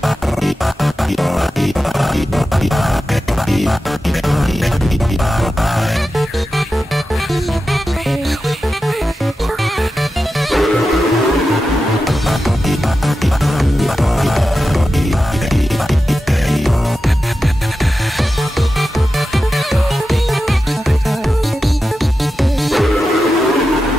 Bye.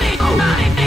body, body.